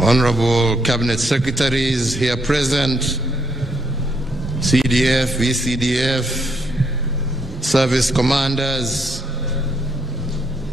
honorable cabinet secretaries here present, CDF, VCDF, service commanders,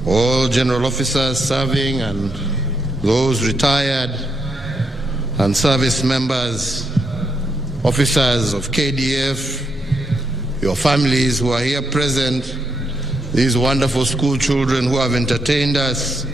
all general officers serving and those retired, and service members, officers of KDF, your families who are here present, these wonderful school children who have entertained us.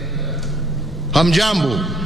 Hamjambo.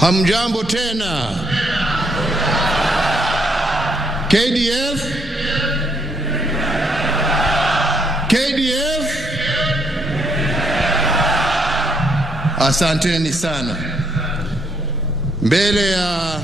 Hamjambo tena. KDF. KDF. Asanteni sana. Mbele ya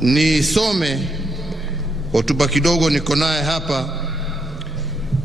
nisome hotuba kidogo niko naye hapa,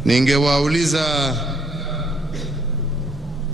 ningewauliza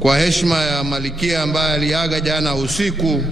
kwa heshima ya Malikia ambaye aliaga jana usiku,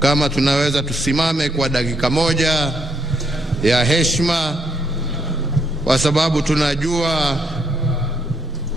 kama tunaweza tusimame kwa dakika moja ya heshima, kwa sababu tunajua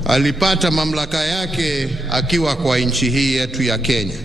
alipata mamlaka yake akiwa kwa nchi hii yetu ya Kenya.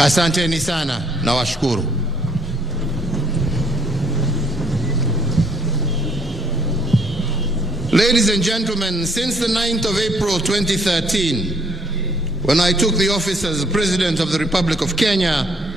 Asanteni sana, na nawashukuru. Ladies and gentlemen, since the 9th of April 2013, when I took the office as President of the Republic of Kenya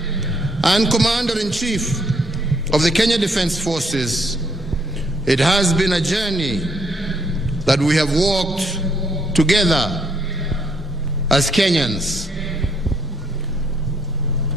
and Commander in Chief of the Kenya Defense Forces, it has been a journey that we have walked together as Kenyans.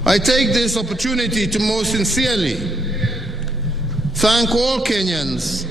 I take this opportunity to most sincerely thank all Kenyans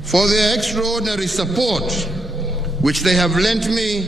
for their extraordinary support which they have lent me,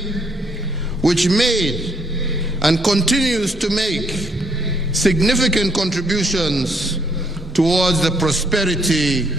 which made and continues to make significant contributions towards the prosperity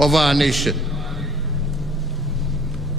of our nation.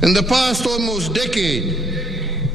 In the past almost decade,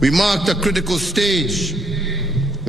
we marked a critical stage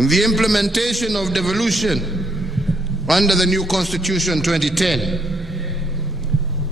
the implementation of devolution under the new Constitution 2010.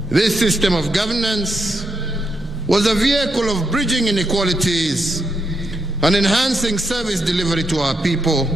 This system of governance was a vehicle of bridging inequalities and enhancing service delivery to our people.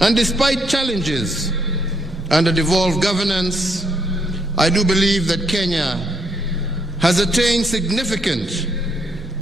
And despite challenges under devolved governance, I do believe that Kenya has attained significant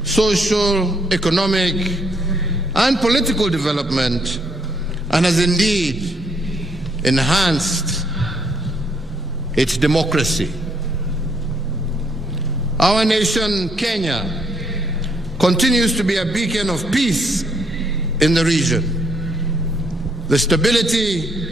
social, economic, and political development and has indeed enhanced its democracy. Our nation, Kenya, continues to be a beacon of peace in the region. The stability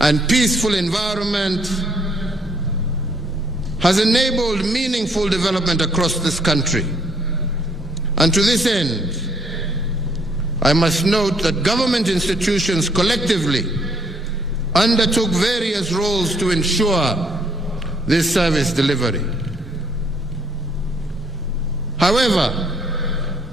and peaceful environment has enabled meaningful development across this country. And to this end, I must note that government institutions collectively undertook various roles to ensure this service delivery. However,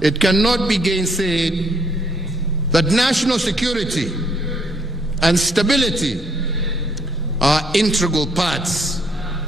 it cannot be gainsaid that national security and stability are integral parts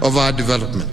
of our development.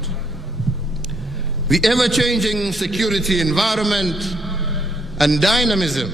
The ever changing security environment and dynamism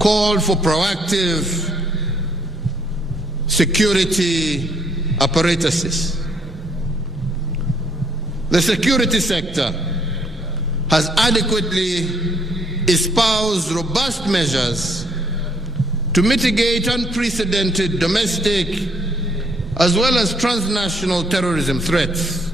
called for proactive security apparatuses. The security sector has adequately espoused robust measures to mitigate unprecedented domestic as well as transnational terrorism threats.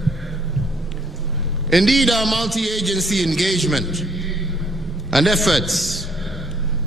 Indeed, our multi agency engagement and efforts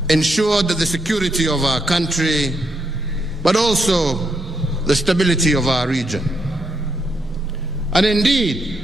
ensure that the security of our country, but also the stability of our region. And indeed,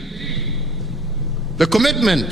the commitment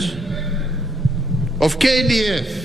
of KDF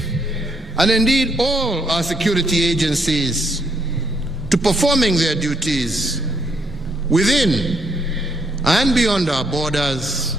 and indeed all our security agencies to performing their duties within and beyond our borders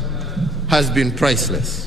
has been priceless.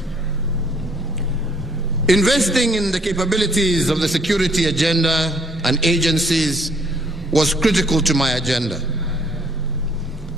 Investing in the capabilities of the security agenda and agencies was critical to my agenda.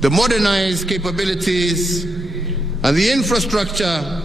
The modernized capabilities and the infrastructure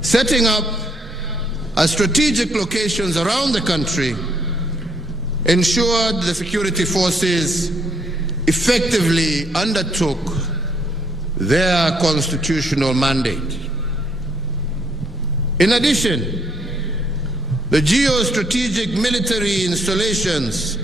setting up at strategic locations around the country ensured the security forces effectively undertook their constitutional mandate. In addition, the geostrategic military installations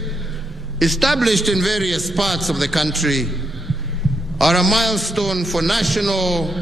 established in various parts of the country are a milestone for national,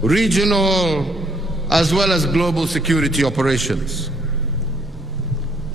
regional, as well as global security operations.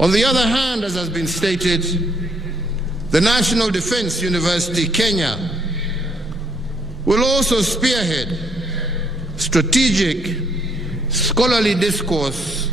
On the other hand, as has been stated, the National Defense University, Kenya, will also spearhead strategic scholarly discourse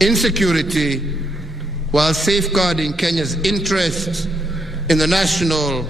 in security while safeguarding Kenya's interests in the national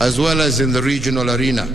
as well as in the regional arena.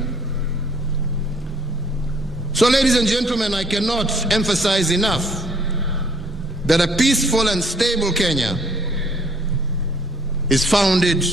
So, ladies and gentlemen, I cannot emphasize enough that a peaceful and stable Kenya is founded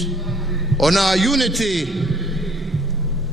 on our unity,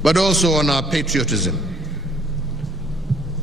but also on our patriotism.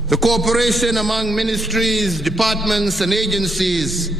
The cooperation among ministries, departments, and agencies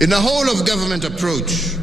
in a whole of government approach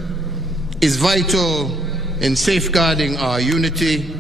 is vital in safeguarding our unity.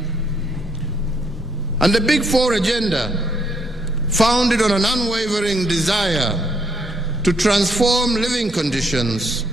And the Big Four agenda founded on an unwavering desire to transform living conditions,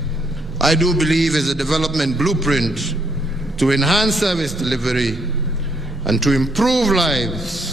I do believe is a development blueprint to enhance service delivery and to improve lives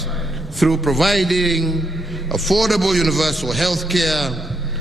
through providing affordable universal health care,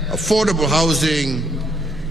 affordable housing,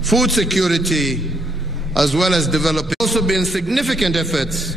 food security, as well as developing. Also been significant efforts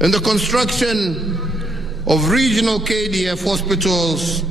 in the construction of regional KDF hospitals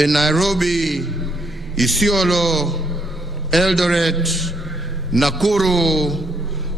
in Nairobi, Isiolo, Eldoret, Nakuru,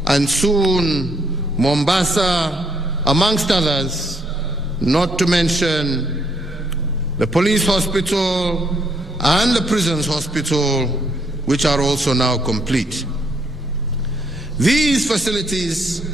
and soon Mombasa, amongst others, not to mention the police hospital and the prisons hospital, which are also now complete. These facilities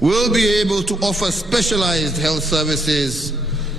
will be able to offer specialized health services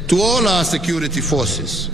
to all our security forces.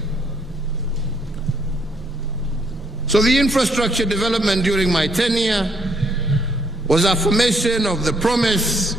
So the infrastructure development during my tenure was affirmation of the promise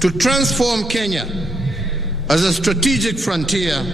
to transform Kenya as a strategic frontier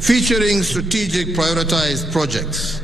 featuring strategic prioritized projects.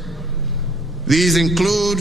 These include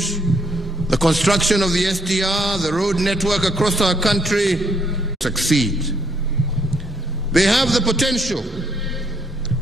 the construction of the SGR, the road network across our country, succeed. They have the potential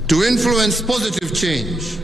to influence positive change.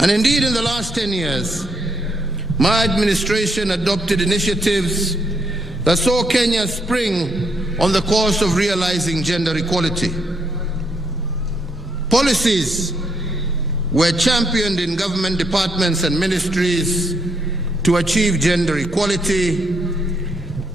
And indeed, in the last 10 years, my administration adopted initiatives that saw Kenya spring on the course of realizing gender equality. Policies were championed in government departments and ministries to achieve gender equality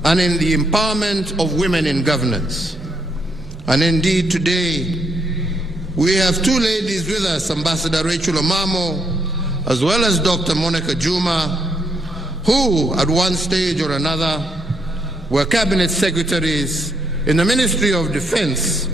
and in the empowerment of women in governance. And indeed, today, we have two ladies with us, Ambassador Raychelle Omamo, as well as Dr. Monica Juma, who, at one stage or another, were cabinet secretaries in the Ministry of Defense,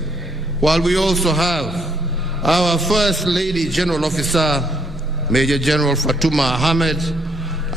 while we also have our First Lady General Officer, Major General Fatuma Ahmed,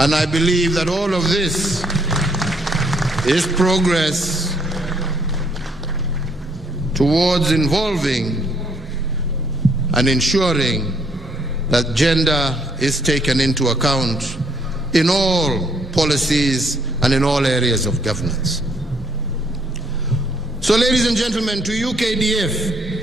and I believe that all of this is progress towards involving and ensuring that gender is taken into account in all policies and in all areas of governance. So, ladies and gentlemen, to UKDF,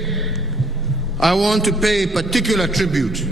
I want to pay particular tribute.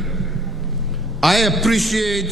I appreciate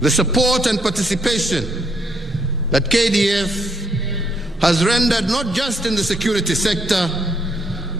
the support and participation that KDF has rendered not just in the security sector,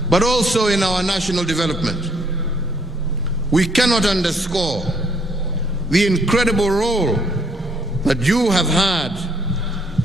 but also in our national development. We cannot underscore the incredible role that you have had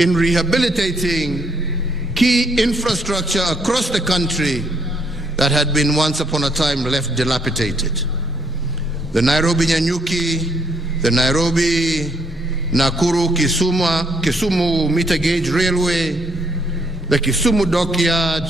in rehabilitating key infrastructure across the country that had been once upon a time left dilapidated. the Nairobi Nanyuki, the Nairobi Nakuru Kisuma, Kisumu meter gauge railway, the Kisumu dockyard,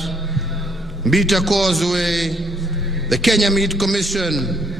Mbita Causeway, the Kenya Meat Commission,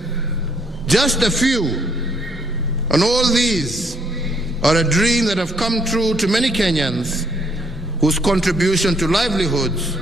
just a few. And all these are a dream that have come true to many Kenyans whose contribution to livelihoods,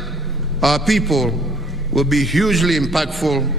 our people, will be hugely impactful,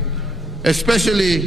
especially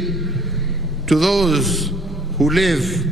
to those who live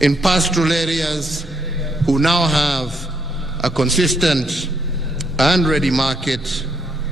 in pastoral areas who now have a consistent and ready market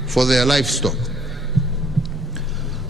for their livestock.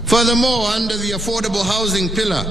Furthermore, under the affordable housing pillar,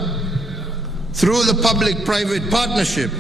through the public private partnership,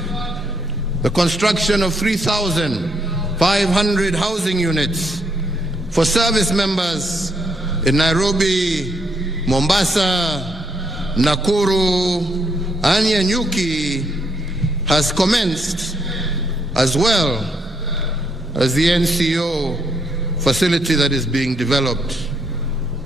the construction of 3,500 housing units for service members in Nairobi, Mombasa, Nakuru, and Nanyuki has commenced as well as the NCO facility that is being developed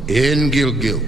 in Gilgil.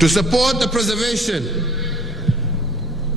To support the preservation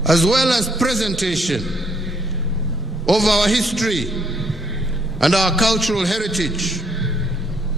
as well as presentation of our history and our cultural heritage,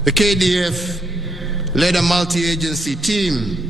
the KDF led a multi-agency team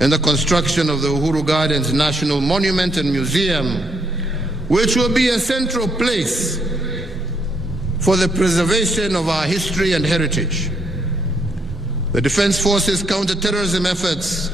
in the construction of the Uhuru Gardens National Monument and Museum, which will be a central place for the preservation of our history and heritage. The Defense Forces counterterrorism efforts,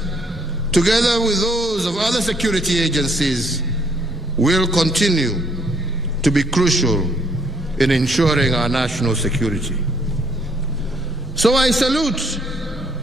together with those of other security agencies, will continue to be crucial in ensuring our national security. So I salute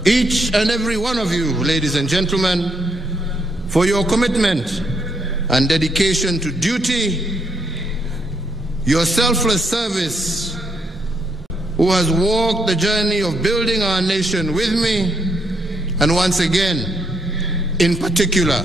each and every one of you, ladies and gentlemen, for your commitment and dedication to duty, your selfless service, who has walked the journey of building our nation with me, and once again, in particular,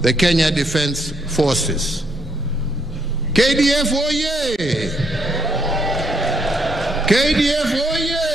the Kenya Defense Forces. KDF oye! KDF oye!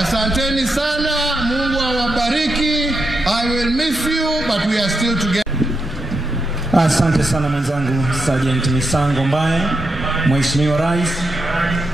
Asanteni sana, Mungu awabariki. I will miss you, but we are still together. Asante sana mwenzangu Sergeant Misango Mbaye. Mheshimiwa Rais,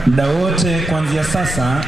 muda wote kuanzia sasa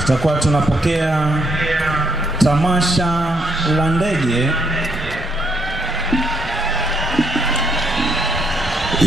tutakuwa tunapokea tamasha la ndege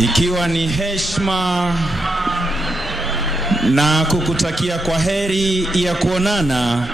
ikiwa ni heshima na kukutakia kwa heri ya kuonana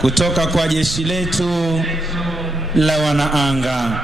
kutoka kwa jeshi letu la wanaanga.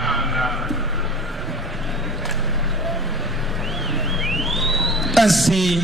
Basi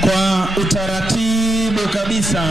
kwa utaratibu kabisa,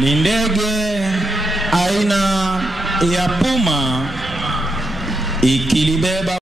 ni ndege aina ya Puma ikilibeba